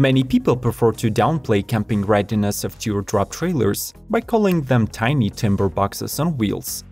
Many people prefer to downplay camping readiness of teardrop trailers by calling them tiny timber boxes on wheels.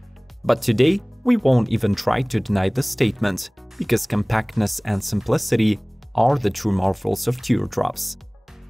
But today, we won't even try to deny this statement, because compactness and simplicity are the true marvels of teardrops.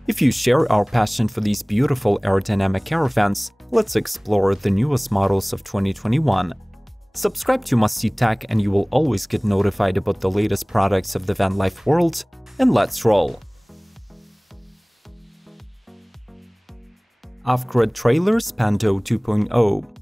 If you share our passion for these beautiful aerodynamic caravans, let's explore the newest models of 2021. Subscribe to Must See Tech and you will always get notified about the latest products of the van life world, and let's roll! Off-Grid Trailers Pando 2.0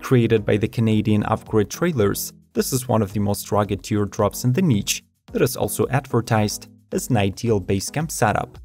Created by the Canadian Off-Grid Trailers, this is one of the most rugged teardrops in the niche that is also advertised as an ideal base camp setup.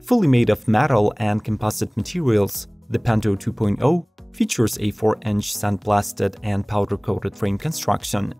Fully made of metal and composite materials, the Pando 2.0 features a 4-inch sandblasted and powder-coated frame construction.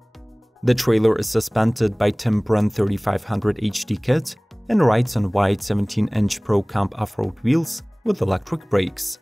The trailer is suspended by Timbren 3500 HD kit and rides on wide 17-inch Pro Comp off-road wheels with electric brakes.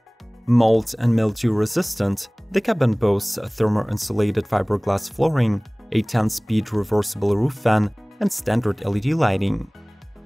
Mold and mildew resistant, the cabin boasts a thermo-insulated fiberglass flooring, a 10-speed reversible roof fan, and standard LED lighting.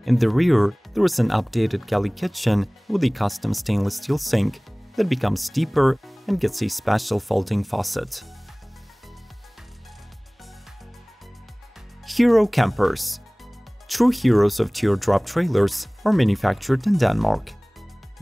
In the rear, there is an updated galley kitchen with a custom stainless steel sink that becomes deeper and gets a special folding faucet. Hero Campers True heroes of teardrop trailers are manufactured in Denmark.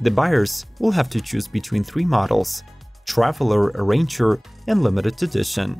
The buyers will have to choose between three models, Traveler, Ranger, and Limited Edition.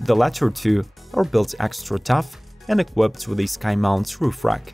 The latter two are built extra tough and equipped with a SkyMount roof rack.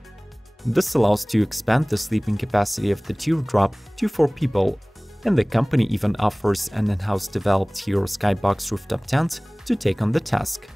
This allows to expand the sleeping capacity of the teardrop to 4 people, and the company even offers an in-house developed Hero Skybox rooftop tent to take on the task.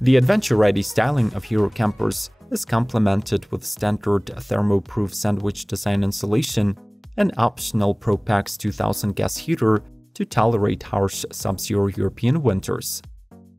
The adventure-ready styling of Hero campers is complemented with standard thermoproof sandwich design insulation an optional Propex 2000 gas heater to tolerate harsh sub-zero European winters.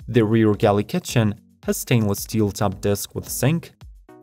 The rear galley kitchen has stainless steel top disc with sink,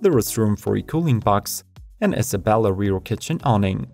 there is room for a cooling box, and Isabella rear kitchen awning.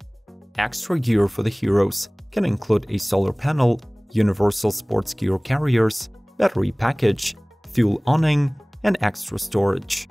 Extra gear for the heroes can include a solar panel, universal sports gear carriers, battery package, fuel awning, and extra storage.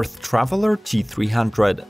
Earth Traveler T300.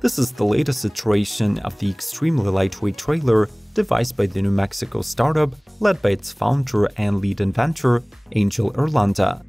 This is the latest iteration of the extremely lightweight trailer devised by the New Mexico startup led by its founder and lead inventor, Angel Irlanda.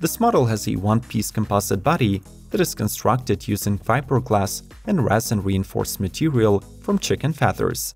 This model has a one-piece composite body that is constructed using fiberglass and resin-reinforced material from chicken feathers.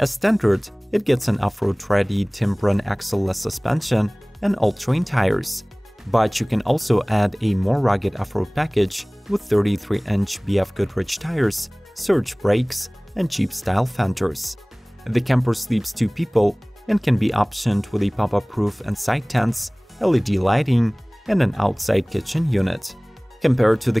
As standard, it gets an off-road-ready Timbren axle-less suspension and all-terrain tires, but you can also add a more rugged off-road package with 33-inch BF Goodrich tires, surge brakes, and Jeep-style fenders. The camper sleeps two people and can be optioned with a pop-up roof and side tents, LED lighting, and an outside kitchen unit. Compared to the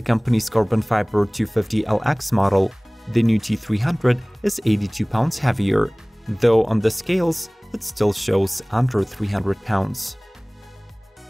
company's carbon fiber 250LX model, the new T300 is 82 pounds heavier, though on the scales, it still shows under 300 pounds.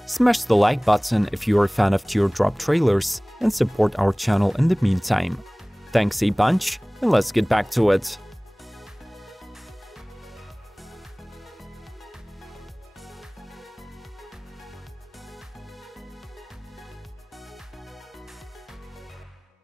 Smash the like button if you are a fan of teardrop trailers and support our channel in the meantime. Thanks a bunch, and let's get back to it.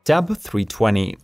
Tab 320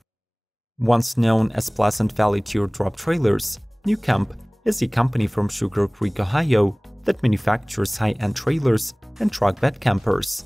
Once known as Pleasant Valley Teardrop Trailers, nuCamp is a company from Sugarcreek, Ohio that manufactures high-end trailers and truck bed campers.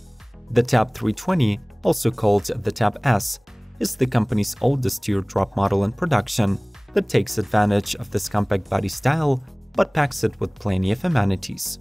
The Tab 320, also called the Tab S, is the company's oldest teardrop model in production that takes advantage of this compact body style but packs it with plenty of amenities.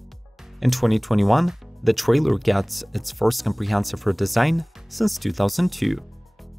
In 2021, the trailer gets its first comprehensive redesign since 2002.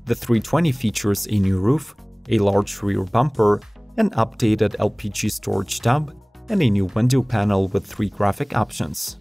The 320 features a new roof, a large rear bumper, an updated LPG storage tub, and a new window panel with three graphic options.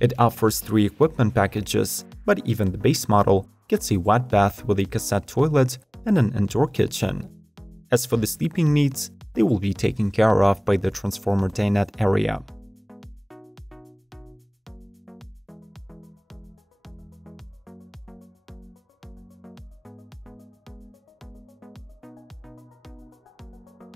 It offers three equipment packages, but even the base model gets a wet bath with a cassette toilet and an indoor kitchen. As for the sleeping needs, they will be taken care of by the Transformer dinette area.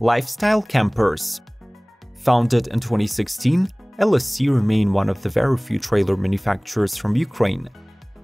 Lifestyle campers. Founded in 2016, LSC remain one of the very few trailer manufacturers from Ukraine.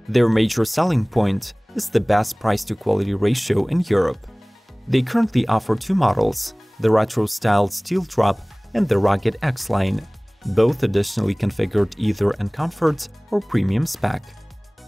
Their major selling point is the best price to quality ratio in Europe. They currently offer two models, the retro-styled steel drop and the rugged X-line, both additionally configured either in comfort or premium spec.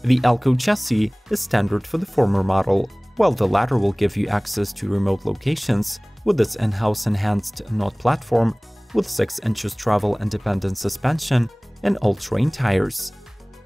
The AL-KO chassis is standard for the former model, while the latter will give you access to remote locations with its in-house enhanced NOT platform with 6 inches travel independent suspension and all-terrain tires.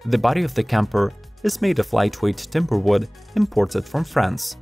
The body of the camper is made of lightweight timberwood imported from France,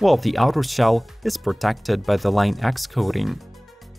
while the outer shell is protected by the Line X coating.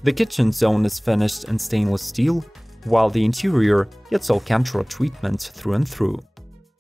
The kitchen zone is finished in stainless steel, while the interior gets Alcantara treatment through and through.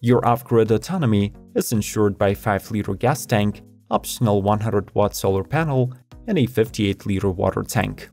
Your off-grid autonomy is ensured by 5-liter gas tank, optional 100-watt solar panel, and a 58-liter water tank.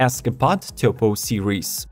Escapod Topo series.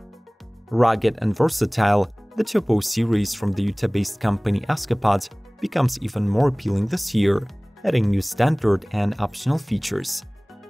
Rugged and versatile, the Topo series from the Utah-based company Escapod becomes even more appealing this year, adding new standard and optional features.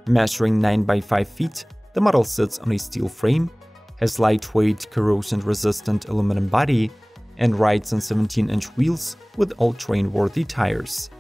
Measuring 9 by 5 feet, the model sits on a steel frame, has lightweight, corrosion-resistant aluminum body, and rides on 17-inch wheels with all-terrain worthy tires.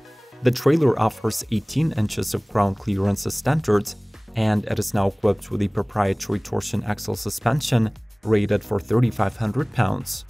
The trailer offers 18 inches of ground clearance as standard and it is now equipped with a proprietary torsion axle suspension rated for 3,500 pounds.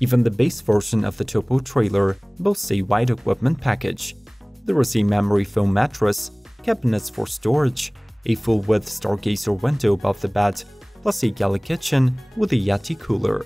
Even the base version of the Topo trailer boasts a wide equipment package. There is a memory foam mattress, cabinets for storage, a full-width stargazer window above the bed, plus a galley kitchen with a Yeti cooler.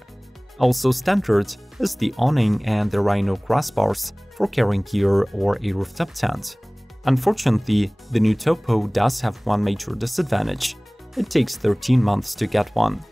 Also standard is the awning and the Rhino crossbars for carrying gear or a rooftop tent. Unfortunately, the new Topo does have one major disadvantage. It takes 13 months to get one.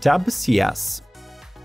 Tab CS.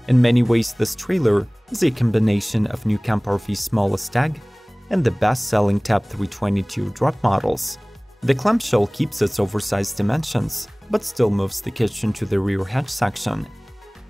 In many ways, this trailer is a combination of nuCamp RV's smallest tag and the best-selling Tab 322 drop models. The clamshell keeps its oversized dimensions, but still moves the kitchen to the rear hatch section,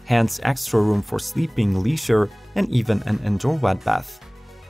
hence extra room for sleeping, leisure, and even an indoor wet bath.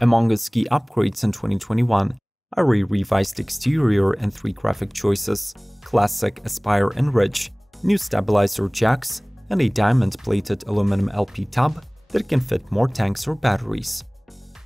Among its key upgrades in 2021 are a revised exterior and three graphic choices, Classic, Aspire, and Ridge, new stabilizer jacks, and a diamond-plated aluminum LP tub that can fit more tanks or batteries.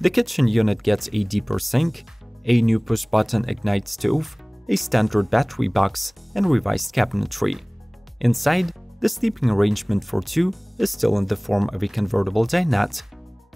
The kitchen unit gets a deeper sink, a new push-button Ignite stove, a standard battery box, and revised cabinetry. Inside, the sleeping arrangement for two is still in the form of a convertible dinette.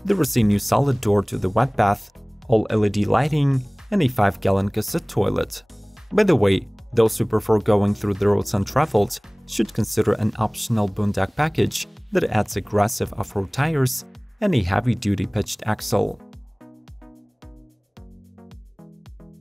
There is a new solid door to the wet bath, all LED lighting, and a 5-gallon cassette toilet. By the way, those who prefer going through the roads untraveled should consider an optional Boondock package that adds aggressive off-road tires and a heavy-duty pitched axle.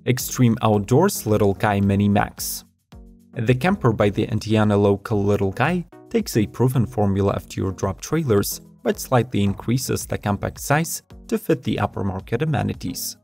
Extreme Outdoors Little Guy Mini Max. The camper by the Indiana local Little Guy takes a proven formula of teardrop trailers, but slightly increases the compact size to fit the upper market amenities.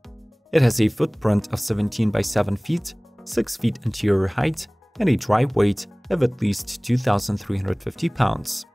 It has a footprint of 17 by 7 feet, 6 feet interior height, and a dry weight of at least 2,350 pounds.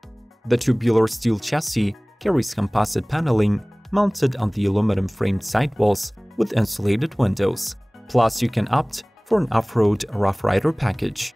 The tubular steel chassis carries composite paneling mounted on the aluminum framed sidewalls with insulated windows, Plus, you can opt for an off-road Rough Rider package.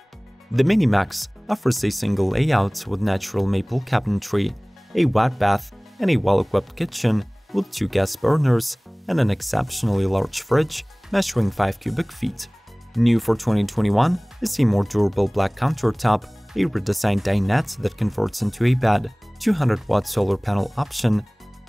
The Minimax offers a single layout with natural maple cabinetry, a wet bath, and a well-equipped kitchen with two gas burners and an exceptionally large fridge measuring 5 cubic feet. New for 2021 is a more durable black countertop, a redesigned dinette that converts into a bed, 200-watt solar panel option,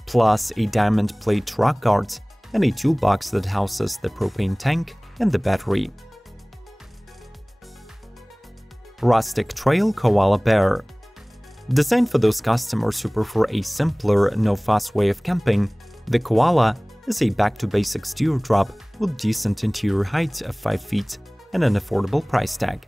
plus a diamond plate rock guard and a toolbox that houses the propane tank and the battery. Rustic Trail Koala Bear Designed for those customers who prefer a simpler, no-fuss way of camping, the Koala is a back-to-basics teardrop with decent interior height of 5 feet and an affordable price tag.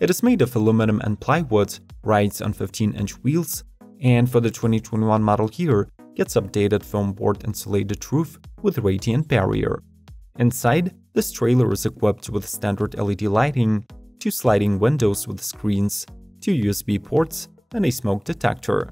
It is made of aluminum and plywood, rides on 15-inch wheels, and for the 2021 model year, gets updated foam board insulated roof with radiant barrier. Inside, this trailer is equipped with standard LED lighting, two sliding windows with screens, two USB ports, and a smoke detector.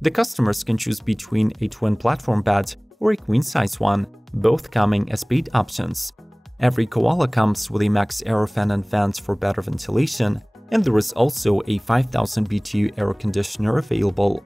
The customers can choose between a twin platform bed or a queen-size one, both coming as paid options. Every Koala comes with a MaxxAir fan and fans for better ventilation, and there is also a 5000 BTU air conditioner available.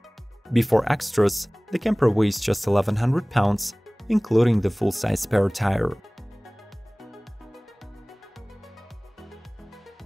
Before extras, the camper weighs just 1100 pounds, including the full-size spare tire.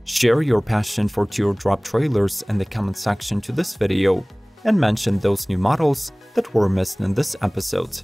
Share your passion for teardrop trailers in the comment section to this video and mention those new models that were missed in this episode.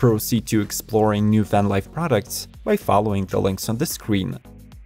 Proceed to exploring new van life products by following the links on the screen.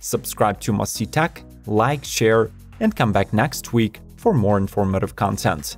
Subscribe to Must See Tech, like, share, and come back next week for more informative content.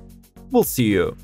We'll see you!